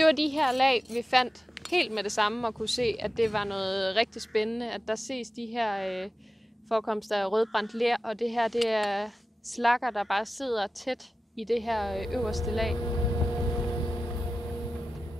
Det var de her lag, vi fandt helt med det samme og kunne se, at det var noget rigtig spændende, at der ses de her øh, forekomster af rødbrændt ler, og det her det er slakker, der bare sidder tæt i det her øh, øverste lag.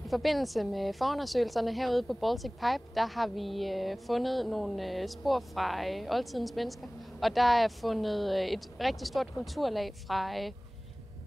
I forbindelse med forundersøgelserne herude på Baltic Pipe, der har vi øh, fundet nogle øh, spor fra oldtidens mennesker, og der er fundet et rigtig stort kulturlag fra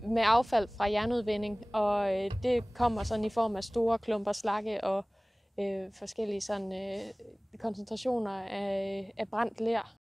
med affald fra jernudvinding, og øh, det kommer sådan i form af store klumper slakke og øh, forskellige sådan, øh, koncentrationer af, øh, af brændt ler.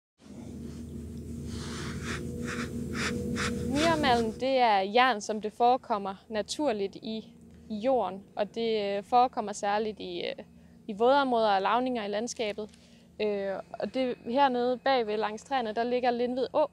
Myrmalm det er jern, som det forekommer naturligt i, i jorden, og det øh, forekommer særligt i, øh, i vådområder og lavninger i landskabet. Øh, og det hernede bagved langs træerne, der ligger Lindved Å,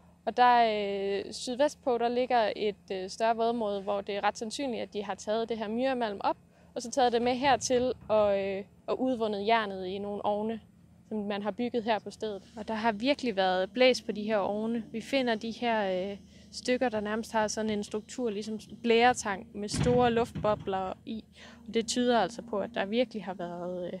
og der øh, sydvest på, der ligger et øh, større vådområde, hvor det er ret sandsynligt, at de har taget det her myremalm op, og så taget det med hertil og, øh, og udvundet jernet i nogle ovne, som man har bygget her på stedet. Og der har virkelig været blæs på de her ovne. Vi finder de her øh, stykker, der nærmest har sådan en struktur, ligesom blæretang med store luftbobler i. Og det tyder altså på, at der virkelig har været øh,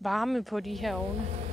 varme på de her ovne.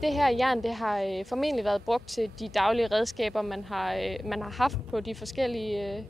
Det her jern det har øh, formentlig været brugt til de daglige redskaber, man har, øh, man har haft på de forskellige øh,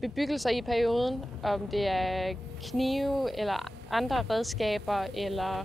bebyggelser i perioden. Om det er knive eller andre redskaber eller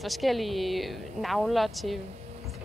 forskellige øh, navler til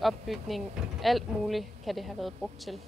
opbygning. Alt muligt kan det have været brugt til.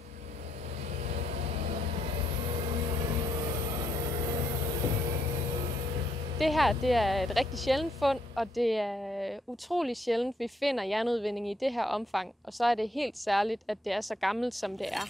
Det her det er et rigtig sjældent fund, og det er utrolig sjældent, vi finder jernudvinding i det her omfang. Og så er det helt særligt, at det er så gammelt, som det er.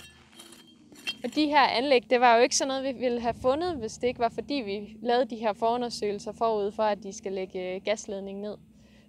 Og de her anlæg, det var jo ikke sådan noget, vi ville have fundet, hvis det ikke var fordi, vi lavede de her forundersøgelser forud for, at de skal lægge øh, gasledning ned.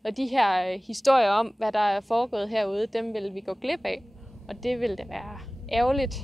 Og de her øh, historier om, hvad der er foregået herude, dem vil vi gå glip af. Og det ville det være ærgerligt,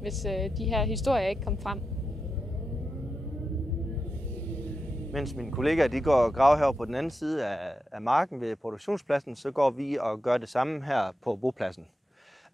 hvis øh, de her historier ikke kom frem. Mens mine kollegaer de går og graver her på den anden side af, af marken ved produktionspladsen, så går vi og gør det samme her på bopladsen.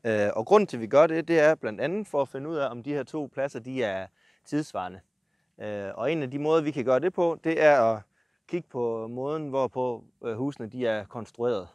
Øh, og grunden til, at vi gør det, det er blandt andet for at finde ud af, om de her to pladser de er tidsvarende. Øh, og en af de måder, vi kan gøre det på, det er at kigge på måden, hvorpå øh, husene de er konstrueret.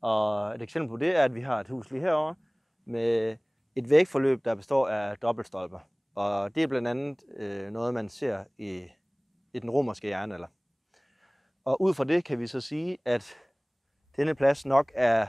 Og et eksempel på det er, at vi har et hus lige herovre med et vægforløb, der består af dobbeltstolper. Og det er blandt andet øh, noget, man ser i, i den romerske jernalder. Og ud fra det kan vi så sige, at denne plads nok er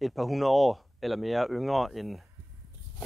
et par hundrede år eller mere yngre end,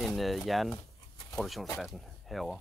end øh, jernproduktionspladsen herover.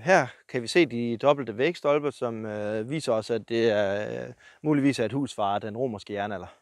Her kan vi se de dobbelte vægstolper, som øh, viser os, at det er øh, muligvis er et hus fra den romerske jernalder.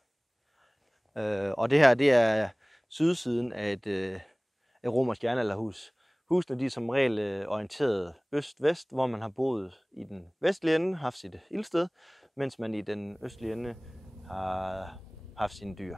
Øh, og det her det er sydsiden af et, øh, et romersk jernalderhus. Husene de er som regel øh, orienteret øst-vest, hvor man har boet i den vestlige ende, haft sit ildsted, mens man i den østlige ende har haft sine dyr.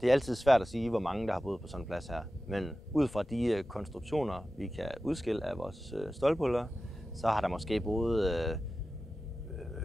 Det er altid svært at sige, hvor mange der har boet på sådan en plads her, men ud fra de øh, konstruktioner, vi kan udskille af vores øh, stolpuller, så har der måske boet øh,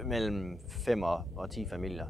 mellem 5 og 10 familier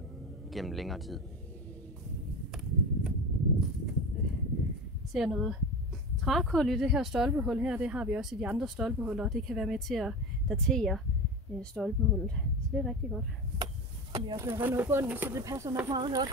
gennem længere tid. ser noget trækul i det her stolpehul her. Det har vi også i de andre stolpehuller, og det kan være med til at datere øh, stolpehullet. Så det er rigtig godt. Vi har også lavet noget bunden, så det passer nok meget godt.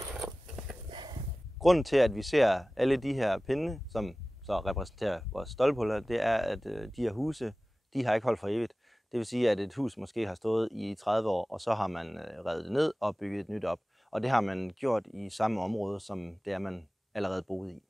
Grunden til, at vi ser alle de her pinde, som så repræsenterer vores stolpehuller, det er, at øh, de her huse, de har ikke holdt for evigt. Det vil sige, at et hus måske har stået i 30 år, og så har man øh, revet det ned og bygget et nyt op. Og det har man gjort i samme område, som det er, man allerede boede i.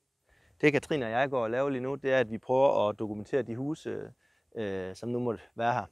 Det Katrine og jeg går og laver lige nu, det er, at vi prøver at dokumentere de huse, øh, som nu måtte være her,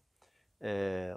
øh,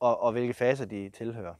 og, og hvilke faser de tilhører.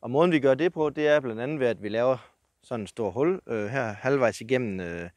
Og måden vi gør det på, det er blandt andet ved, at vi laver sådan en stor hul øh, her halvvejs igennem øh,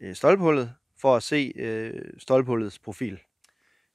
øh stolpehullet, for at se øh, stolpehullets profil.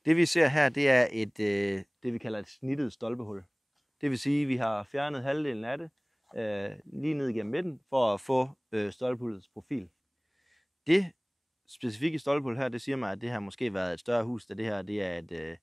Det vi ser her, det er et, øh, det vi kalder et snittet stolpehul. Det vil sige, at vi har fjernet halvdelen af det, øh, lige ned igennem midten, for at få øh, stolpehullets profil. Det specifikke stolpehul her, det siger mig, at det her måske været et større hus, da det her det er et øh,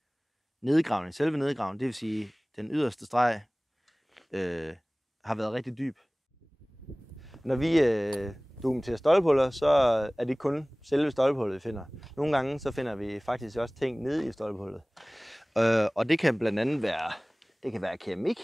nedgravning, selve nedgravning, det vil sige, den yderste streg øh, har været rigtig dyb. Når vi øh, dokumenterer stolpehuller, så er det kun selve stolpehullet, vi finder. Nogle gange så finder vi faktisk også ting nede i stolpehullet. Øh, og det kan blandt andet være, det kan være keramik,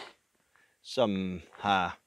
som har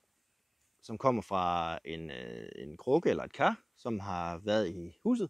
som kommer fra en, øh, en krukke eller et kar, som har været i huset.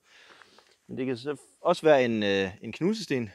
Men det kan så også være en, øh, en knusesten,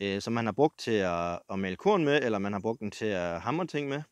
øh, som man har brugt til at, at male korn med, eller man har brugt den til at hamre ting med.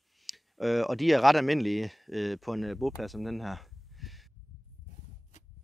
Øh, og de er ret almindelige øh, på en øh, boplads som den her.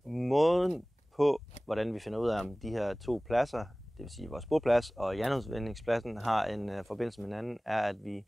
Måden på, hvordan vi finder ud af, om de her to pladser, det vil sige vores boplads og jernudvindingspladsen, har en øh, forbindelse med hinanden, er, at vi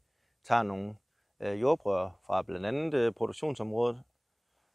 tager nogle øh, jordprøver fra blandt andet øh, produktionsområdet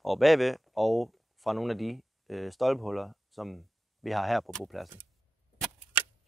og bagved, og fra nogle af de øh, stolpehuller, som vi har her på bopladsen.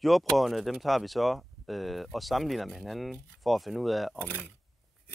Jordprøverne, dem tager vi så øh, og sammenligner med hinanden for at finde ud af, om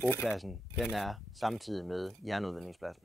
bopladsen den er samtidig med jernudvindingspladsen.